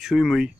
畜牧业。